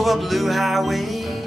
over blue highways,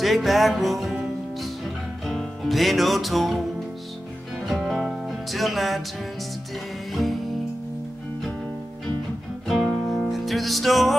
take back roads, pay no tolls till night turns to day, and through the storm.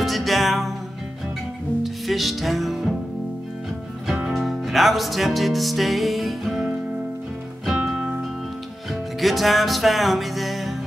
Drifted down to Fishtown, and I was tempted to stay. The good times found me there,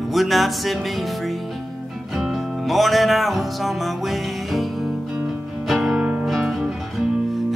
but would not set me free. The morning I was on my way,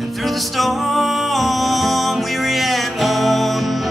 and through the storm, weary and warm,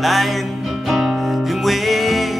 lying in wait.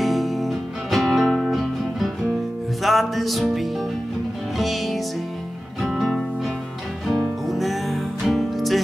Who thought this would be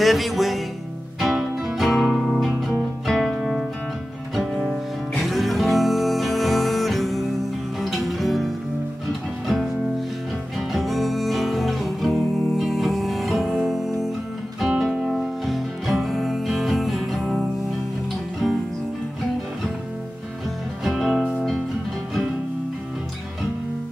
heavy weight.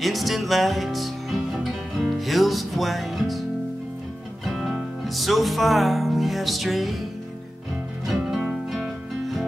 Instant light, hills of white, and so far we have strayed.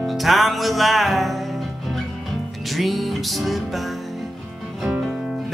Well, time will lie, and dreams slip by,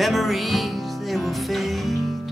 memories they will fade.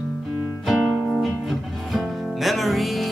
Memories